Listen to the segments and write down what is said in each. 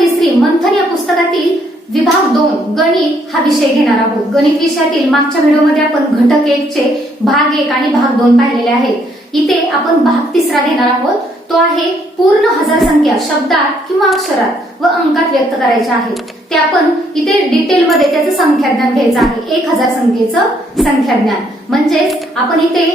तिसरी मंथन या पुस्तकातील विभाग दोन गणित हा विषय घेणार आहोत. गणित विषयातील मागच्या व्हिडिओमध्ये आपण घटक एक चे भाग एक आणि भाग दोन पाहिलेले आहेत. इथे आपण भाग तिसरा घेणार आहोत. तो आहे पूर्ण हजार संख्या शब्दात किंवा अक्षरात व अंकात व्यक्त करायच्या आहेत. ते आपण इथे डिटेलमध्ये त्याचं संख्याज्ञान घ्यायचं आहे. एक हजार संख्येचं संख्याज्ञान. म्हणजेच आपण इथे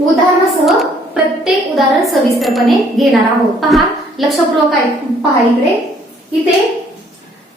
उदाहरणासह प्रत्येक उदाहरण सविस्तरपणे घेणार आहोत. पहा लक्षपूर्वक पहा इकडे. इथे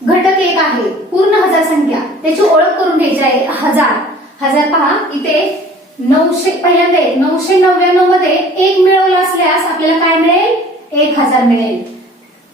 घटक एक आहे पूर्ण हजार संख्या. त्याची ओळख करून घ्यायची आहे हजार. हजार पहा इथे नऊशे पहिल्यांदा नऊशे नव्याण्णवमध्ये एक मिळवला असल्यास आपल्याला काय मिळेल? एक हजार मिळेल.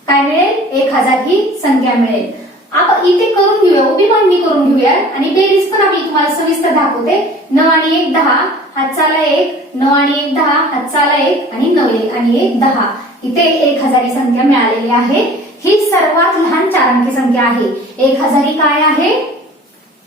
काय मिळेल? एक हजार ही संख्या मिळेल. आपण इथे करून घेऊया उभी मांडणी करून घेऊया आणि बेरीज पण आम्ही तुम्हाला सविस्तर दाखवते. नऊ आणि एक दहा हातचाला एक. नऊ आणि एक दहा हातचाला एक. आणि नऊ एक आणि एक दहा. इथे एक हजार ही संख्या मिळालेली आहे. ही सर्वात लहान चार अंकी संख्या आहे. एक हज़ार काय आहे?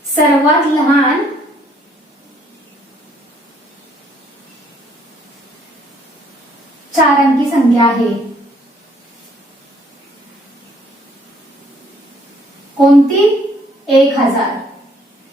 सर्वात लहान चार अंकी संख्या आहे. कोणती? एक हज़ार.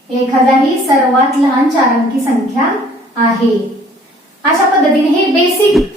एक हज़ार ही सर्वात लहान चार अंकी संख्या आहे. अशा पद्धतीने हे बेसिक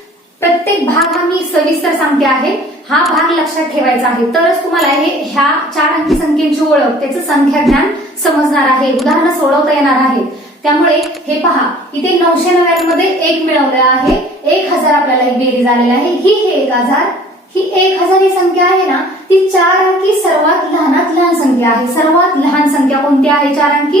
प्रत्येक भाग हा मी सविस्तर सांगते आहे. हा भाग लक्षात ठेवायचा आहे. तरच तुम्हाला हे ह्या चार अंकी संख्येची ओळख त्याचं संख्या ज्ञान समजणार आहे. उदाहरणं सोडवता येणार आहे त्यामुळे हे पहा इथे नऊशे नव्याण्णवमध्ये एक मिळवलं आहे. एक हजार आपल्याला एक बेरीज आलेला आहे. ही एक हजार ही एक हजार ही संख्या आहे ना ती चार अंकी सर्वात लहानात लहान संख्या आहे. सर्वात लहान संख्या कोणती आहे चार अंकी?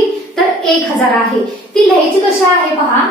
तर एक हजार आहे. ती लिहायची कशी आहे पहा?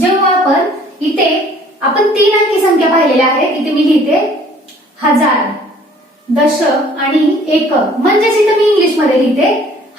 जेव्हा आपण इथे आपण तीन अंकी संख्या पाहिलेल्या आहेत इथे मी लिहिते. हजार दशक आणि एकक म्हणजेच इथे मी इंग्लिशमध्ये लिहिते.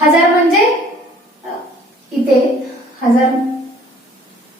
हजार म्हणजे इथे हजार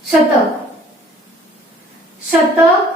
शतक. शतक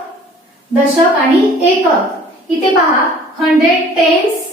दशक आणि एकक इथे पहा हंड्रेड टेन्स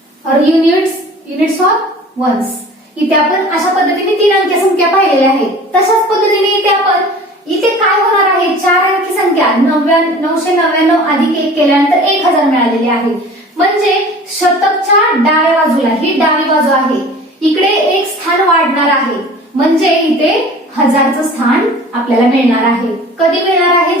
और युनिट्स युनिट्स ऑफ वन्स इथे आपण अशा पद्धतीने तीन अंकी संख्या पाहिलेल्या आहेत. तशाच पद्धतीने इथे आपण इथे काय होणार आहे? चार अंकी संख्या नव्या नऊशे नव्याण्णव अधिक एक केल्यानंतर एक हजार मिळालेली आहे. म्हणजे शतकच्या डाव्या बाजूला ही डावी बाजू आहे. इकडे एक स्थान वाढणार आहे. म्हणजे इथे हजारचं स्थान आपल्याला मिळणार आहे. कधी मिळणार आहे?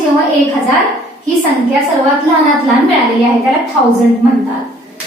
जेव्हा एक हजार ही संख्या सर्वात लहानात लहान मिळालेली आहे. त्याला थाउजंड म्हणतात.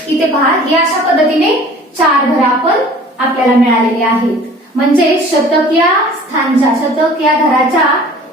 इथे पहा हे अशा पद्धतीने चार घरा आपण आपल्याला मिळालेली आहेत. म्हणजे शतक या स्थानच्या शतक या घराच्या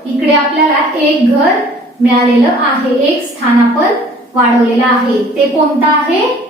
इकडे आपल्याला एक घर मिळालेलं आहे. एक स्थान आपण वाढवलेलं आहे. ते कोणतं आहे?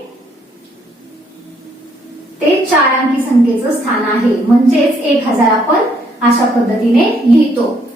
ते चार अंकी संख्येचं स्थान आहे. म्हणजेच एक हजार आपण अशा पद्धतीने लिहितो.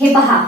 हे पहा.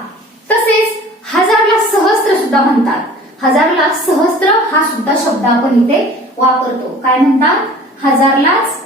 तसेच हजारला सहस्त्र सुद्धा म्हणतात. हजारला सहस्त्र हा सुद्धा शब्द आपण इथे वापरतो. काय म्हणतात? हजारलाच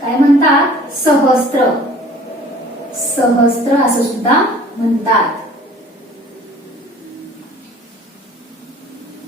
काय म्हणतात? सहस्त्र सहस्त्र असं सुद्धा म्हणतात.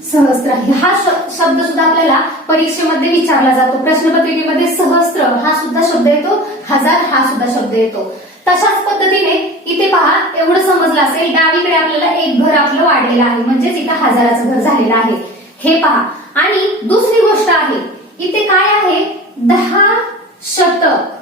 सहस्त्र. हा शब्द सुद्धा आपल्याला परीक्षेमध्ये विचारला जातो. प्रश्नपत्रिकेमध्ये सहस्त्र हा सुद्धा शब्द येतो हजार हा सुद्धा शब्द येतो. तशाच पद्धतीने इथे पहा एवढं समजलं असेल डावीकडे आपल्याला एक घर आपलं वाढलेलं आहे. म्हणजेच इथं हजाराचं घर झालेलं आहे. हे पहा. आणि दुसरी गोष्ट आहे इथे काय आहे? दहा शतक.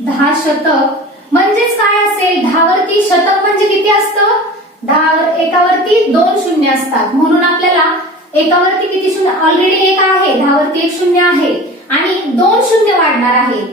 दहा शतक म्हणजेच काय असेल? दहावरती शतक म्हणजे किती असतं? दहा एकावरती दोन शून्य असतात. म्हणून आपल्याला एकावरती किती शून्य? ऑलरेडी एक आहे. दहावरती एक शून्य आहे. आणि दोन शून्य वाढणार आहेत.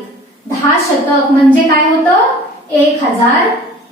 दहा शतक म्हणजे काय होतं? एक हजार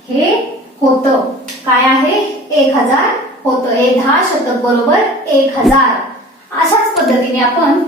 हे होतं. काय आहे? एक हजार होतं. हे दहा शतक बरोबर एक हजार. अशाच पद्धतीने आपण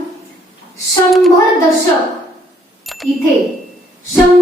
शंभर दशक इथे शंभर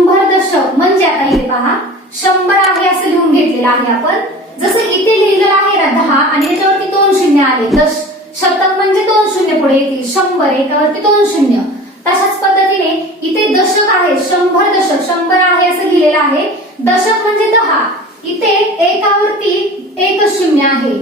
म्हणजे आता इथे पहा शंभर आहे असं लिहून घेतलेलं आहे आपण. जसं इथे लिहिलेलं आहे ना दहा आणि त्याच्यावरती दोन शून्य आले तर शतक म्हणजे दोन शून्य पुढे येतील. शंभर एकावरती दोन शून्य. तशाच पद्धतीने इथे दशक आहे शंभर दशक. शंभर आहे असं लिहिलेलं आहे. दशक म्हणजे दहा. इथे एकावरती एक शून्य आहे.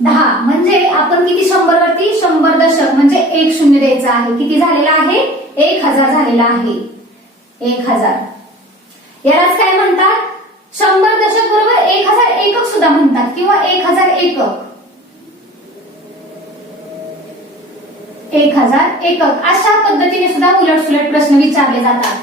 दहा. म्हणजे आपण किती शंभर वरती शंभर दशक. म्हणजे एक शून्य द्यायचं आहे. किती झालेला आहे? एक हजार झालेला आहे. एक हजार. यालाच काय म्हणतात? शंभर दशक बरोबर एक हजार एकक सुद्धा म्हणतात किंवा एक हजार एकक. एक हजार एकक. अशा पद्धतीने सुद्धा उलट प्रश्न विचारले जातात.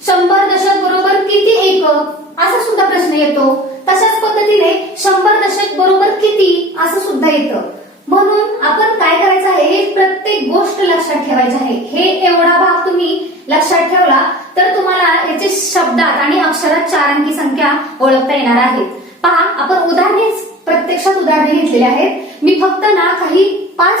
शंभर दशक बरोबर किती एकक? असा सुद्धा प्रश्न येतो. तशाच पद्धतीने शंभर दशक बरोबर किती? असं सुद्धा येतं. म्हणून आपण काय करायचं आहे? हे प्रत्येक गोष्ट लक्षात ठेवायची आहे. हे एवढा भाग तुम्ही लक्षात ठेवला तर तुम्हाला याचे शब्दात आणि अक्षरात चार अंकी संख्या ओळखता येणार आहेत. पहा आपण उदाहरणे प्रत्यक्षात उदाहरणे घेतलेली आहेत. मी फक्त ना काही पाच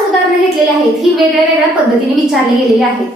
उदाहरणे घेतलेली आहेत ही वेगळ्या वेगळ्या पद्धतीने विचारली गेलेली आहेत.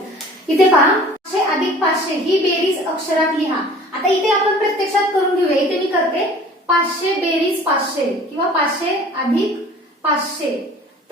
इथे पहा पाचशे अधिक पाचशे ही बेरीज अक्षरात लिहा. आता इथे आपण प्रत्यक्षात करून घेऊया. इथे मी करते पाचशे बेरीज पाचशे किंवा पाचशे अधिक पाचशे.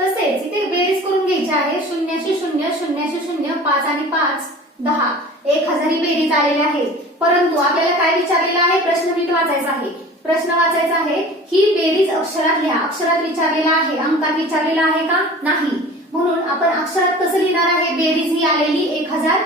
तसेच इथे बेरीज करून घ्यायची आहे. शून्याशी शून्य शून्याशी शून्य पाच आणि पाच दहा. एक हजारी बेरीज आलेली आहे. परंतु आपल्याला काय विचारलेला आहे? प्रश्न नीट वाचायचा आहे. प्रश्न वाचायचा आहे ही बेरीज अक्षरात लिहा अक्षरात विचारलेला आहे. अंकात विचारलेला आहे का? नाही. म्हणून आपण अक्षरात कसं लिहिणार आहे? बेरीज ही आलेली एक हजार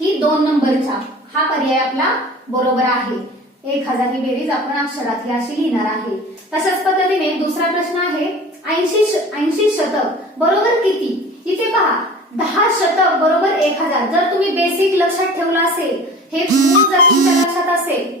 ही दोन नंबरच्या. हा पर्याय आपला बरोबर आहे. एक हजार ही बेरीज आपण अक्षरात ही अशी लिहिणार आहे. तशाच पद्धतीने दुसरा प्रश्न आहे ऐंशी ऐंशी शतक. बरोबर किती? इथे पहा. दहा शतक बरोबर एक हजार. जर तुम्ही बेसिक लक्षात ठेवलं असेल हे मूळ जर तुमच्या लक्षात असेल.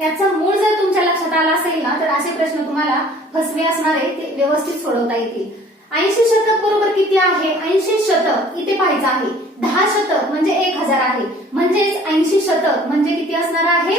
ह्याचा मूळ जर तुमच्या लक्षात आला असेल ना तर असे प्रश्न तुम्हाला फसवे असणारे ते व्यवस्थित सोडवता येतील. ऐंशी शतक बरोबर किती आहे? ऐंशी शतक इथे पाहायचं आहे. दहा शतक म्हणजे एक हजार आहे. म्हणजेच ऐंशी शतक म्हणजे किती असणार आहे?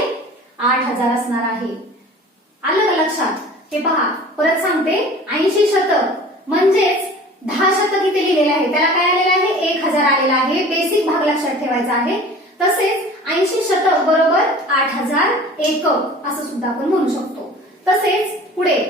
आठ हजार असणार आहे. आलं लक्षात? हे पहा परत सांगते. ऐंशी शतक म्हणजेच दहा शतक इथे लिहिलेले आहे. त्याला काय आलेलं आहे? एक हजार आलेला आहे. बेसिक भाग लक्षात ठेवायचा आहे. तसेच ऐंशी शतक बरोबर आठ हजार एकक असं सुद्धा आपण म्हणू शकतो. तसेच पुढे.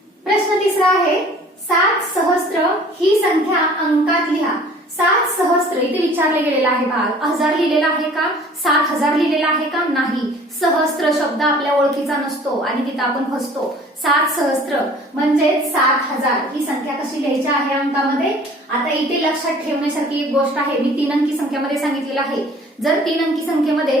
प्रश्न तिसरा आहे सात सहस्त्र ही संख्या अंकात लिहा. सात सहस्त्र इथे विचारले गेलेला आहे भाग हजार लिहिलेला आहे का? सात हजार लिहिलेला आहे का? नाही. सहस्त्र शब्द आपल्या ओळखीचा नसतो आणि तिथं आपण फसतो. सात सहस्त्र म्हणजे सात हजार. ही संख्या कशी लिहायची आहे अंकामध्ये? आता इथे लक्षात ठेवण्यासारखी एक गोष्ट आहे. मी तीन अंकी संख्येमध्ये सांगितलेलं आहे. जर तीन अंकी संख्येमध्ये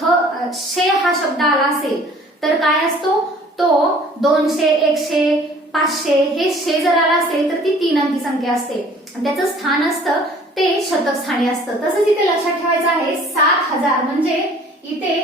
ह शे हा शब्द आला असेल तर काय असतो? तो दोनशे एकशे पाचशे हे शे जर आला असेल तर ती तीन अंकी संख्या असते. त्याचं स्थान असतं ते शतक स्थानी असतं. तसंच इथे लक्षात ठेवायचं आहे सात हजार म्हणजे इथे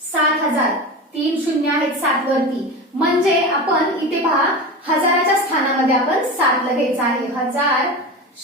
सात हजार. तीन शून्य आहेत सात वरती. म्हणजे आपण इथे पहा हजाराच्या स्थानामध्ये आपण सातला घ्यायचं आहे. हजार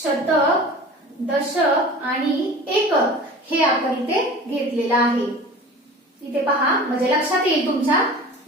शतक दशक आणि एकक हे आपण इथे घेतलेलं आहे. इथे पहा म्हणजे लक्षात येईल तुमच्या.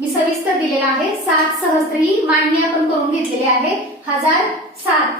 मी सविस्तर दिलेला आहे. सात सहस्त्र ही मांडणी आपण करून घेतलेली आहे. हजार सात.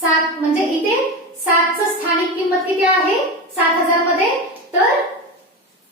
सात म्हणजे इथे सातचं स्थानिक किंमत किती आहे? सात हजारमध्ये? तर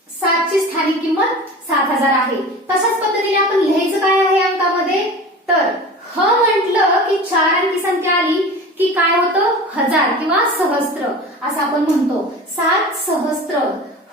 सातची स्थानिक किंमत सात हजार आहे. तशाच पद्धतीने आपण लिहायचं काय आहे अंकामध्ये? तर ह म्हटलं की चार अंकी संख्या आली की काय होतं? हजार किंवा सहस्त्र असं आपण म्हणतो. सात सहस्त्र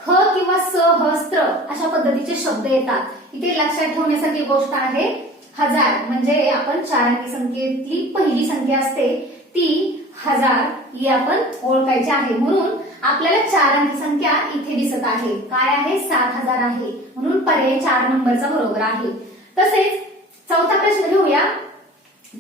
ह किंवा सहस्त्र अशा पद्धतीचे शब्द येतात. इथे लक्षात ठेवण्यासारखी गोष्ट आहे. हजार म्हणजे आपण चार अंकी संख्येतली पहिली संख्या असते. ती हजार ही आपण ओळखायची आहे. म्हणून आपल्याला चार अंकी संख्या इथे दिसत आहे. काय आहे? सात हजार आहे. म्हणून पर्याय चार नंबरचा बरोबर आहे. तसेच चौथा प्रश्न घेऊया.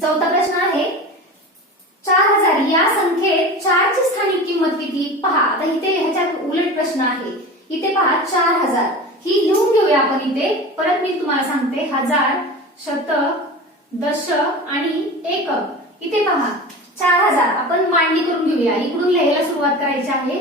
चौथा प्रश्न आहे चार हजार या संख्येत चारची स्थानिक किंमत किती? पहा आता इथे ह्याच्यात उलट प्रश्न आहे. इथे पहा चार हजार. ही लिहून घेऊया आपण इथे. परत मी तुम्हाला सांगते. हजार शतक दशक आणि एकक. इथे पहा चार हजार. आपण मांडणी करून घेऊया. इकडून लिहायला सुरुवात करायची आहे.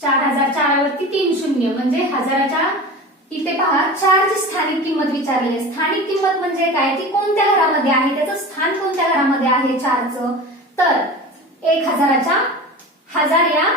चार हजार चारावरती तीन शून्य. म्हणजे हजाराच्या इथे पहा चारची स्थानिक किंमत विचारली आहे. स्थानिक किंमत म्हणजे काय? ती कोणत्या घरामध्ये आहे? त्याचं स्थान कोणत्या घरामध्ये आहे चारचं? तर एक हजाराच्या हजार या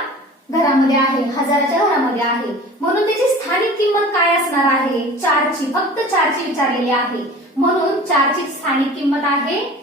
घरामध्ये आहे. हजाराच्या घरामध्ये आहे. म्हणून त्याची स्थानिक किंमत काय असणार आहे? चारची. फक्त चारची विचारलेली आहे. म्हणून चारची स्थानिक किंमत आहे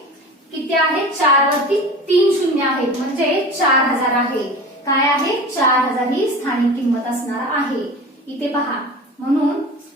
किती आहे? चार वरती तीन शून्य आहेत म्हणजे चार हजार आहे. काय आहे? चार हजार ही स्थानिक किंमत असणार आहे. इथे पहा. म्हणून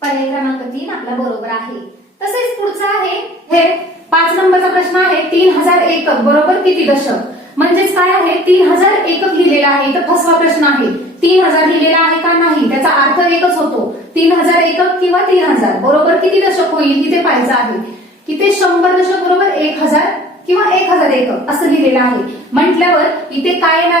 पर्याय क्रमांक तीन आपला बरोबर आहे. तसेच पुढचा आहे. हे पाच नंबरचा प्रश्न आहे. तीन हजार एकक. बरोबर किती दशक? म्हणजेच काय आहे? तीन हजार एकक लिहिलेला आहे. इथं फसवा प्रश्न आहे. तीन हजार लिहिलेला आहे का नाही? त्याचा अर्थ एकच होतो. तीन हजार एकक किंवा तीन हजार. बरोबर किती दशक होईल? इथे पाहायचं आहे. इथे शंभर दशक बरोबर एक हजार किंवा एक हजार एक असं लिहिलेलं आहे. म्हटल्यावर इथे काय येणार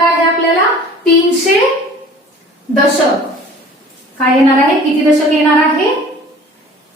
आहे आपल्याला? तीनशे दशक. काय येणार आहे? किती दशक येणार आहे?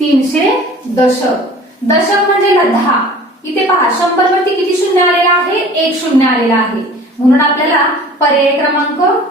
तीनशे दशक. दशक म्हणजे ना दहा इथे पहा शंभर वरती किती शून्य आलेला आहे? एक शून्य आलेला आहे. म्हणून आपल्याला पर्याय क्रमांक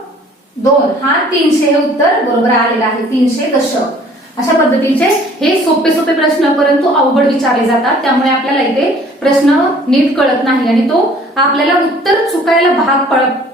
दोन हा तीनशे हे उत्तर बरोबर आलेलं आहे. तीनशे दशक. अशा पद्धतीचे हे सोपे सोपे प्रश्न परंतु अवघड विचारले जातात. त्यामुळे आपल्याला इथे प्रश्न नीट कळत नाही आणि तो आपल्याला उत्तर चुकायला भाग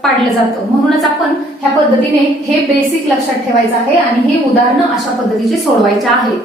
पाडलं जातं. म्हणूनच आपण ह्या पद्धतीने हे बेसिक लक्षात ठेवायचं आहे आणि हे उदाहरणं अशा पद्धतीचे सोडवायचे आहेत.